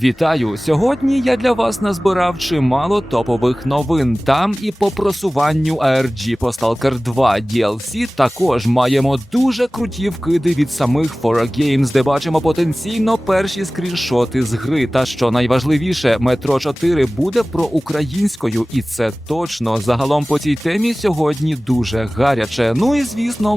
Вітаю! Сьогодні я для вас назбирав чимало топових новин. Там і по просуванню ARG по Stalker 2 DLC також маємо дуже круті вкиди від самих 4 Games, де бачимо потенційно перші скріншоти з гри. Та що найважливіше, Metro 4 буде про українською, і це точно. Загалом по цій темі сьогодні дуже гаряче. Ну і звісно,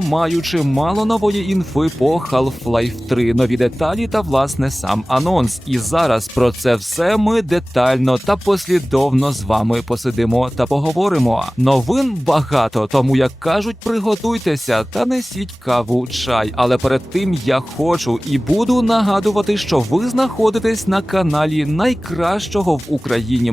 маючи мало нової інфи по Half-Life 3, нові деталі та власне сам анонс. І зараз про це все ми детально та послідовно з вами посидимо та поговоримо. Новин багато, тому як кажуть, приготуйтеся та несіть каву чай. Але перед тим я хочу і буду нагадувати, що ви знаходитесь на каналі найкращого в Україні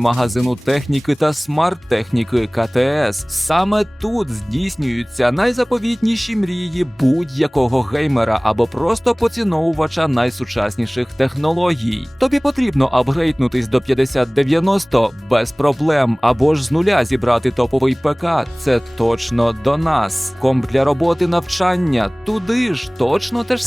магазину техніки та смарт-техніки КТС. Саме тут здійснюються найзаповітніші мрії будь-якого геймера або просто поціновувача найсучасніших технологій. Тобі потрібно апгрейднутись до 5090 без проблем, або ж з нуля зібрати топовий ПК. Це точно до нас. Комп для роботи навчання туди ж точно те ж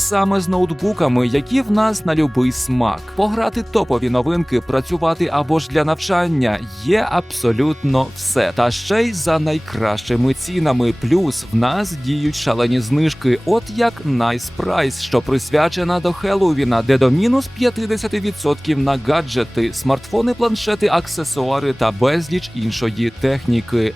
саме з ноутбуками, які в нас на любий смак. Пограти топові новинки, працювати або ж для навчання є абсолютно все. Та ще й за найкращими цінами. Плюс в нас діють шалені знижки, от як Nice Price, що присвячена до Хеллоуіна, де до мінус 50% на гаджети, смартфони, планшети, аксесуари та безліч іншої техніки.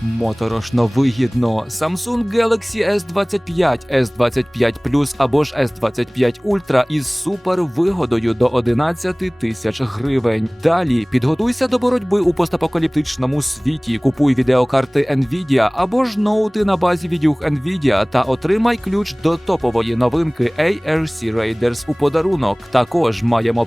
Моторошно вигідно. Samsung Galaxy S25, S25 Plus або ж S25 Ultra із супер вигодою до 11 тисяч гривень. Далі підготуйся до боротьби у постапокаліптичному світі. Купуй відеокарти Nvidia або ж ноути на базі відюх Nvidia та отримай ключ до топової новинки ARC Raiders у подарунок. Також маємо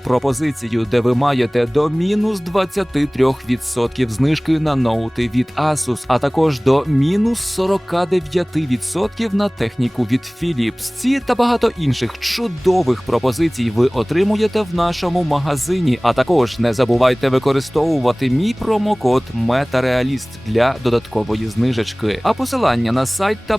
пропозицію, де ви маєте до мінус 23% знижки на ноути від Asus, а також до мінус 49% на техніку від Philips. Ці та багато інших чудових пропозицій ви отримуєте в нашому магазині. А також не забувайте використовувати мій промокод MetaRealist для додаткової знижечки. А посилання на сайт та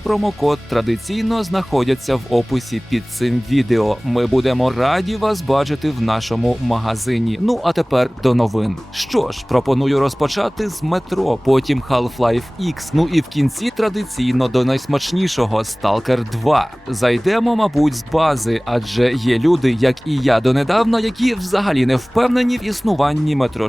промокод традиційно знаходяться в описі під цим відео. Ми будемо раді вас бачити в нашому магазині. Ну а тепер до новин. Що ж, пропоную розпочати з метро, потім Half-Life X, Ну і в кінці традиційно до найсмачнішого Stalker 2. Зайдемо, мабуть, з бази, адже є люди, як і я донедавна, які взагалі не впевнені в існуванні метро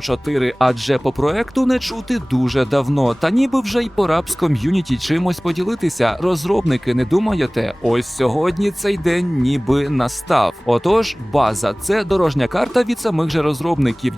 4, адже по проекту не чути дуже давно. Та ніби вже й пора б з ком'юніті чимось поділитися. Розробники не думаєте? Ось сьогодні цей день ніби настав. Отож, база це дорожня карта від самих же розробників,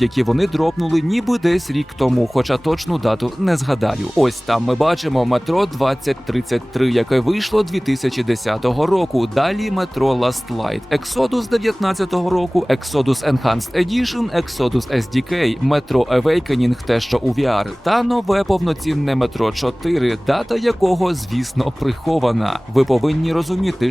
які вони дропнули ніби десь рік тому, хоча точну дату не згадаю. Ось там ми бачимо метро 2033, яке вийшло 2010 року. Далі метро Last Light, Exodus 19 року, Exodus Enhanced Edition, Exodus SDK, метро Awakening, те, що у VR, та нове повноцінне метро 4, дата якого, звісно, прихована. Ви повинні розуміти,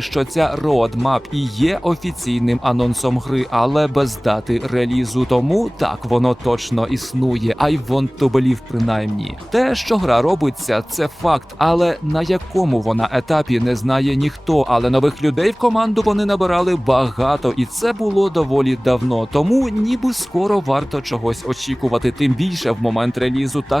що ця roadmap і є офіційним анонсом гри, але без дати релізу. Тому так воно точно існує. I want to believe принаймні. Те, що гра робиться, це факт, але на якому вона етапі не знає ніхто. Але нових людей в команду вони набирали багато, і це було доволі давно. Тому ніби скоро варто чогось очікувати. Тим більше в момент релізу та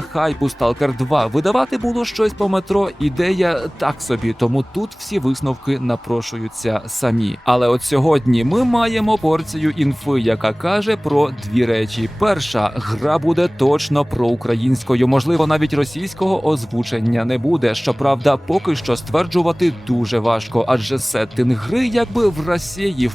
хайпу Stalker 2 видавати було щось по метро. Ідея так собі, тому тут всі висновки напрошуються самі. Але от сьогодні ми маємо порцію інфи, яка каже про дві речі: перша гра буде точно про українською, можливо, навіть російського озвучення не буде. Щоправда, поки що стверджувати дуже важко, адже сеттинг гри якби в Росії, в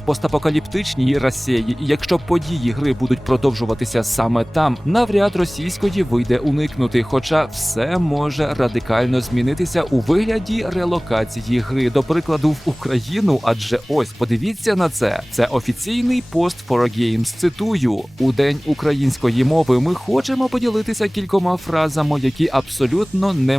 постапокаліптичній Росії. І якщо події гри будуть продовжуватися саме там, навряд російської вийде уникнути. Хоча все може радикально змінитися у вигляді релокації гри, до прикладу, в Україну. Адже ось подивіться на це. Це офіційний пост for Games. Цитую у день української мови. Ми хочемо поділитися кількома фразами, які абсолютно не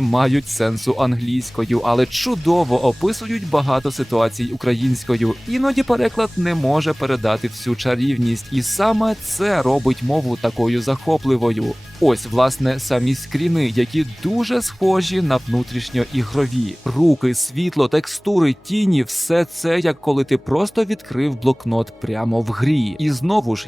мають сенсу англійською, але чудово описують багато ситуацій українською. Іноді переклад не може передати всю чарівність, і саме це робить мову такою захопливою. Ось, власне, самі скріни, які дуже схожі на внутрішньоігрові. Руки, світло, текстури, тіні, все це як коли ти просто відкрив блокнот прямо в грі. І знову ж,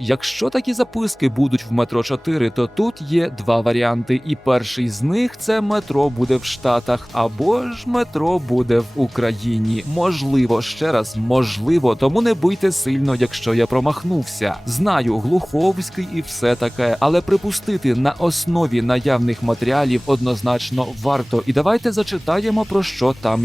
якщо такі записки будуть в метро 4, то тут є два варіанти. І перший з них це метро буде в Штатах, або ж метро буде в Україні. Можливо, ще раз, можливо, тому не бийте сильно, якщо я промахнувся. Знаю, глуховський і все таке, але припустити на основі наявних матеріалів однозначно варто. І давайте зачитаємо про що там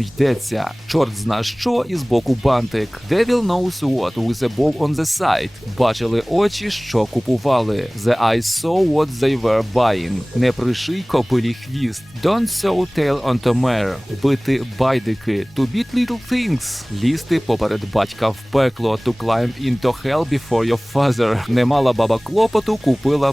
йдеться. Чорт зна що і з боку бантик. Devil knows what with a bow on the side. Бачили очі, що купували. The eyes saw what they were buying. Не приший копилі хвіст. Don't sew tail onto mare. Бити байдики. To beat little things. Лізти поперед батька в пекло. To climb into hell before your father. Не мала баба клопоту, купила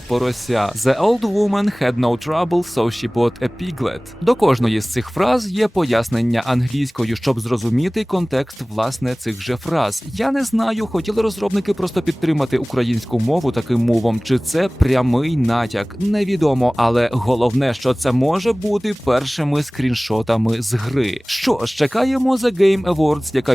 порося. The old woman had no trouble, so she bought a piglet. До кожної з цих фраз є пояснення англійською, щоб зрозуміти контекст власне цих же фраз. Я не знаю, хотіли розробники просто підтримати українську мову таким мовом, чи це прямий натяк. Невідомо, але головне, що це може бути першими скріншотами з гри. Що ж, чекаємо за Game Awards, яка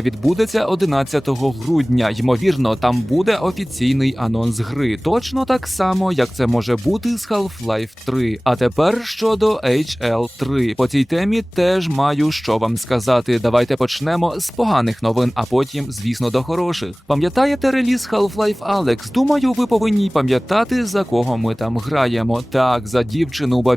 відбудеться 11 грудня. Ймовірно, там буде офіційний анонс гри. Точно так само, як це може бути з Half-Life 3. А тепер щодо HL3. По цій темі теж маю що вам сказати. Давайте почнемо з поганих новин, а потім, звісно, до хороших. Пам'ятаєте реліз Half-Life Alex? Думаю, ви повинні пам'ятати, за кого ми там граємо. Так, за дівчину, ба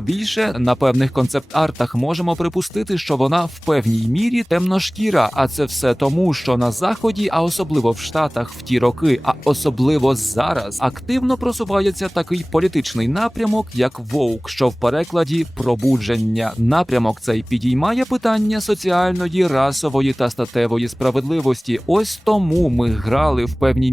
більше на певних концепт-артах можемо припустити, що вона в певній мірі темношкіра, а це все тому, що на заході, а особливо в Штатах, в ті роки, а особливо зараз, активно просувається такий політичний напрямок, як Воук, що в перекладі пробудження. Напрямок цей підіймає питання соціальної, расової та статевої справедливості. Ось тому ми грали в певній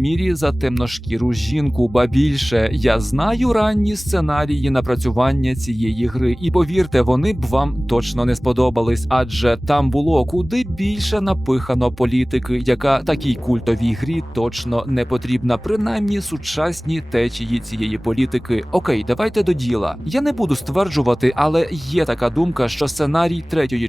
мірі за темношкіру жінку. Ба більше я знаю ранні сценарії напрацювання цієї гри, і повірте, вони б вам точно не сподобались, адже там було куди більше напихано політики, яка такій культовій грі точно не потрібна. Принаймні сучасні течії цієї політики. Окей, давайте до діла. Я не буду стверджувати, але є така думка, що сценарій третьої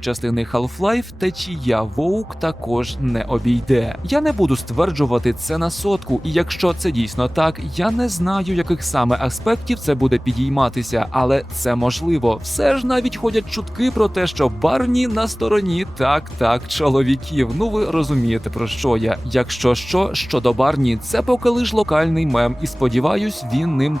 частини Half-Life течія Воук також не обійде. Я не буду стверджувати це на сотку, і якщо це дійсно так, я не знаю, яких саме аспектів це буде підійматися, але це можливо. Все ж навіть ходять чутки про те, що Барні на стороні так, так, чоловіків. Ну ви розумієте про що я. Якщо що щодо Барні, це поки лиш локальний мем, і сподіваюсь, він ним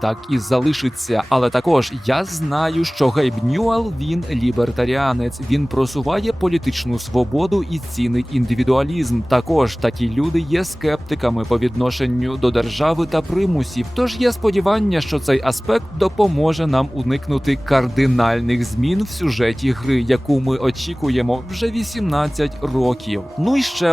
так і залишиться. Але також я знаю, що Гейб Ньюел він лібертаріанець. Він просуває політичну свободу і цінить індивідуалізм. Також такі люди є скептиками по відношенню до держави та примусів. Тож є сподівання, що цей аспект допоможе нам уникнути кардинальних змін в сюжеті гри, яку ми очікуємо вже 18 років. Ну і ще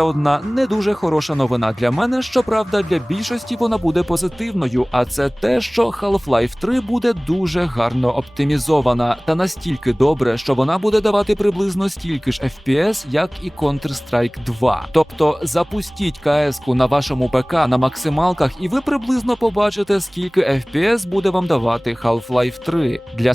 одна не дуже хороша новина для мене. Щоправда, для більшості вона буде позитивною. А це те, що Half-Life 3 буде дуже гарно оптимізована та настільки добре, що вона буде давати приблизно стільки ж FPS, як і Counter-Strike 2. Тобто запустіть КС-ку на вашому ПК на максималках, і ви приблизно побачите, скільки FPS буде вам давати Half-Life 3. Для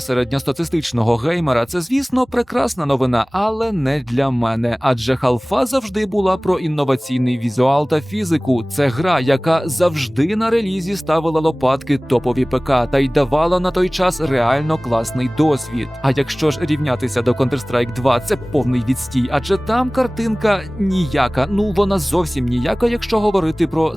середньостатистичного геймера це, звісно, прекрасна новина, але не для мене. Адже Half завжди була про інноваційний візуал та фізику. Це гра, яка завжди на релізі ставила лопатки топові ПК та й давала на той час реально класний досвід. А якщо ж рівнятися до Counter-Strike 2, це повний відстій, адже там картинка ніяка. Ну вона зовсім ніяка, якщо говорити про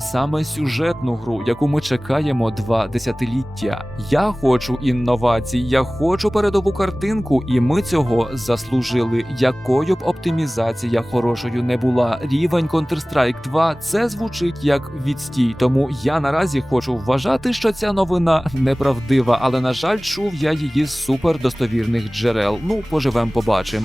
саме сюжетну гру, яку ми чекаємо два десятиліття. Я хочу інновацій, я хочу передову картинку, і ми цього заслужили. Якою б оптимізація хорошою не була. Рівень Counter-Strike 2 це звучить як відстій. Тому я наразі хочу вважати, що ця новина неправдива, але на жаль, чув я її з супердостовірних джерел. Ну, поживем, побачим.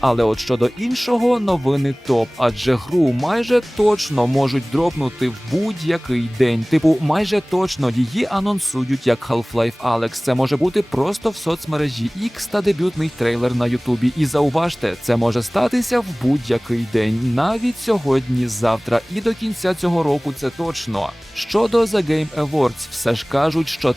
Але от щодо іншого, новини топ, адже гру майже точно можуть дропнути в будь-який день. Типу, майже точно її анонсують як Half-Life Alex. Це може бути просто в соцмережі X та дебютний трейлер на Ютубі. І зауважте, це може статися в будь-який день, навіть сьогодні, завтра, і до кінця цього року це точно. Щодо The Game Awards, все ж кажуть, що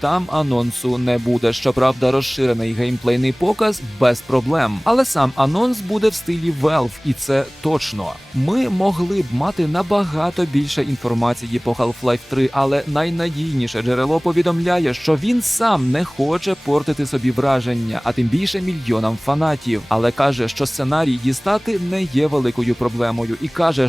там анонсу не буде. Щоправда, розширений геймплейний показ без проблем. Але сам анонс буде в стилі Valve, і це точно. Ми могли б мати набагато більше інформації по Half-Life 3, але найнадійніше джерело повідомляє, що він сам не хоче портити собі враження, а тим більше мільйонам фанатів. Але каже, що сценарій дістати не є великою проблемою, і каже,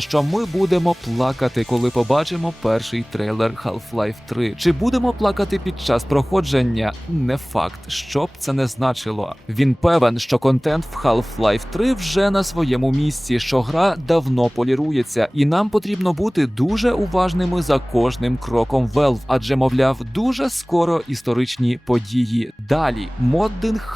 що ми будемо плакати, коли побачимо перший трейлер Half-Life 3. Чи будемо плакати під час проходження? Не факт, що б це не значило. Він певен, що контент в Half-Life 3 вже на своєму місці, що гра давно полірується, і нам потрібно бути дуже уважними за кожним кроком Valve, адже мовляв, дуже скоро історичні події. Далі моддинг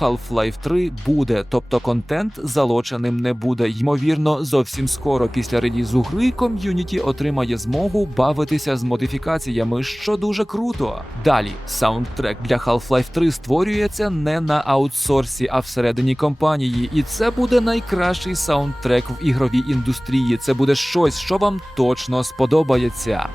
Half-Life 3 буде, тобто контент залоченим не буде. Ймовірно, зовсім скоро після релізу гри ком'юніті отримає змогу бавитися з модифікаціями, що дуже круто. Далі саундтрек для Half-Life 3 створюється не на аутсорсі, а всередині компанії, і це буде найкращий саундтрек в ігровій індустрії. Це буде щось, що вам точно сподобається.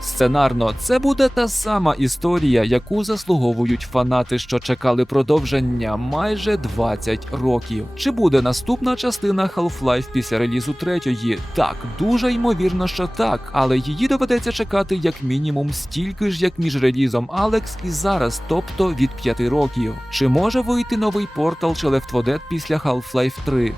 Сценарно, це буде та сама історія, яку заслуговують фанати, що чекали продовження майже 20 років. Чи буде наступна частина Half-Life після релізу третьої? Так, дуже ймовірно, що так, але її доведеться чекати як мінімум стільки ж, як між релізом Алекс і зараз, тобто від 5 років. Чи може вийти новий портал Left 4 Dead після Half-Life 3?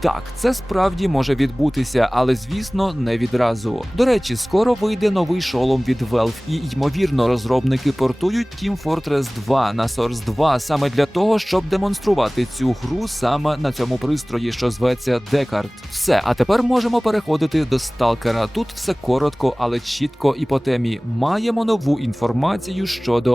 Так, це справді може відбутися, але звісно не відразу. До речі, скоро вийде новий шолом від Valve, і ймовірно, розробники портують Team Fortress 2 на Source 2 саме для того, щоб демонструвати цю гру саме на цьому пристрої, що зветься Декарт. Все, а тепер можемо переходити до Сталкера. Тут все коротко, але чітко і по темі. Маємо нову інформацію щодо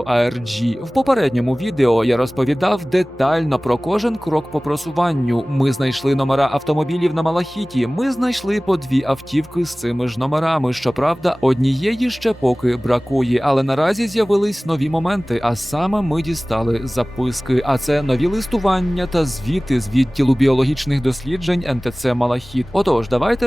ARG. В попередньому відео я розповідав детально про кожен крок по просуванню. Ми знайшли номера автомобілів на Малахіті. Ми знайшли по дві автівки з цими ж номерами. Щоправда, однієї ще поки бракує, але наразі з'явились нові моменти. А саме ми дістали записки. А це нові листування та звіти з відділу біологічних досліджень НТЦ Малахіт. Отож, давайте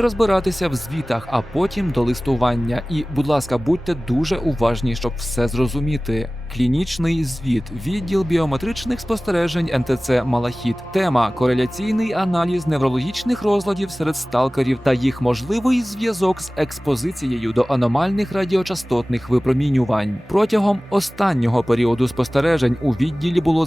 розбиратися в звітах, а потім до листування. І, будь ласка, будьте дуже уважні, щоб все зрозуміти. Клінічний звіт, відділ біометричних спостережень НТЦ Малахіт. Тема кореляційний аналіз неврологічних розладів серед сталкерів та їх можливий зв'язок з експозицією до аномальних радіочастотних випромінювань. Протягом останнього періоду спостережень у відділі було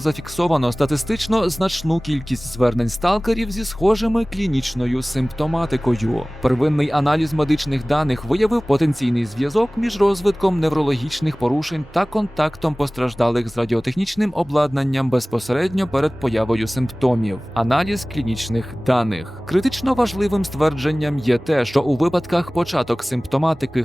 зафіксовано статистично значну кількість звернень сталкерів зі схожими клінічною симптоматикою. Первинний аналіз медичних даних виявив потенційний зв'язок між розвитком неврологічних порушень та контактом постраждалих з радіотехнічним обладнанням безпосередньо перед появою симптомів. Аналіз клінічних даних. Критично важливим ствердженням є те, що у випадках початок симптоматики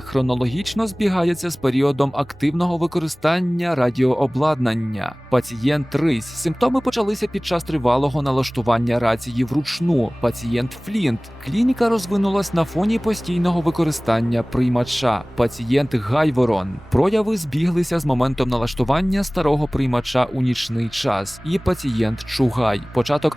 хронологічно збігається з періодом активного використання радіообладнання. Пацієнт рись. Симптоми почалися під час тривалого налаштування рації вручну. Пацієнт Флінт. Клініка розвинулась на фоні постійного використання приймача. Пацієнт Гайворон. Прояви збіглися з моментом налаштування старого приймача у нічний час. І пацієнт Чугай. Початок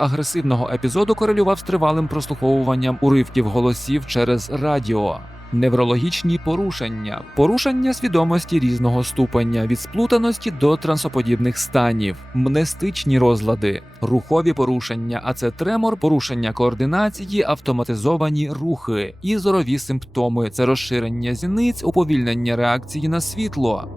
агресивного епізоду корелював з тривалим прослуховуванням уривків голосів через радіо. Неврологічні порушення, порушення свідомості різного ступеня, від сплутаності до трансоподібних станів, мнестичні розлади, рухові порушення, а це тремор, порушення координації, автоматизовані рухи, і зорові симптоми це розширення зіниць, уповільнення реакції на світло.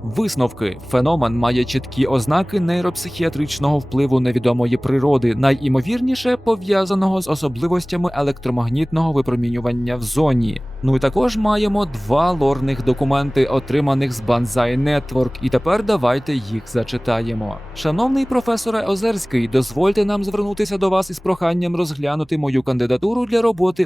Висновки. Феномен має чіткі ознаки нейропсихіатричного впливу невідомої природи, найімовірніше пов'язаного з особливостями електромагнітного випромінювання в зоні. Ну і також маємо два лорних документи, отриманих з Banzai Network, і тепер давайте їх зачитаємо. Шановний професоре Озерський, дозвольте нам звернутися до вас із проханням розглянути мою кандидатуру для роботи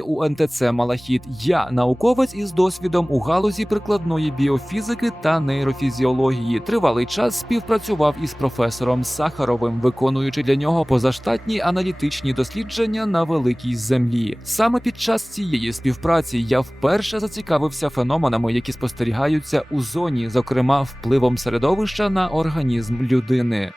у НТЦ Малахіт. Я науковець із досвідом у галузі прикладної біофізики та нейрофізіології. Тривалий час співпрацював із професором Сахаровим, виконуючи для нього позаштатні аналітичні дослідження на великій землі. Саме під час цієї співпраці я вперше зацікавився зацікавився феноменами, які спостерігаються у зоні, зокрема впливом середовища на організм людини.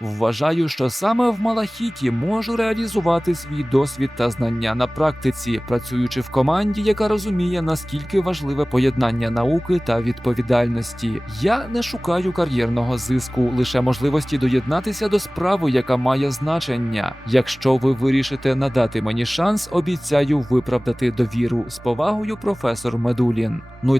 Вважаю, що саме в Малахіті можу реалізувати свій досвід та знання на практиці, працюючи в команді, яка розуміє наскільки важливе поєднання науки та відповідальності. Я не шукаю кар'єрного зиску, лише можливості доєднатися до справи, яка має значення. Якщо ви вирішите надати мені шанс, обіцяю виправдати довіру з повагою, професор Медулін. Ну і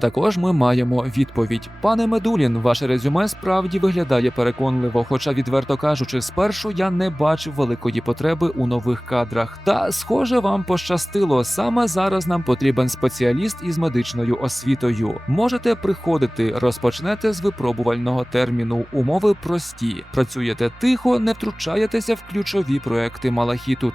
також ми маємо відповідь. Пане Медулін, ваше резюме справді виглядає переконливо, хоча, відверто кажучи, спершу я не бачив великої потреби у нових кадрах. Та, схоже, вам пощастило. Саме зараз нам потрібен спеціаліст із медичною освітою. Можете приходити, розпочнете з випробувального терміну. Умови прості. Працюєте тихо, не втручаєтеся в ключові проекти Малахіту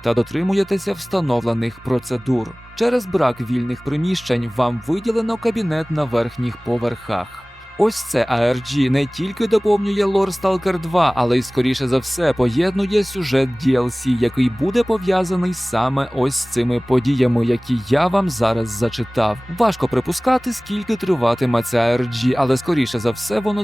та дотримуєтеся встановлених процедур. Через брак вільних приміщень вам виділено кабінет на верхніх поверхах. Ось це ARG не тільки доповнює лор Stalker 2, але й скоріше за все поєднує сюжет DLC, який буде пов'язаний саме ось з цими подіями, які я вам зараз зачитав. Важко припускати, скільки триватиме ця ARG, але скоріше за все воно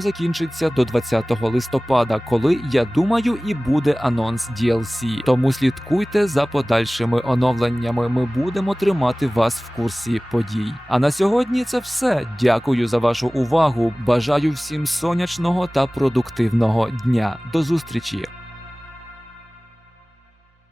закінчиться до 20 листопада, коли я думаю і буде анонс DLC. Тому слідкуйте за подальшими оновленнями. Ми будемо тримати вас в курсі подій. А на сьогодні це все. Дякую за вашу увагу. Бажаю всім сонячного та продуктивного дня. До зустрічі!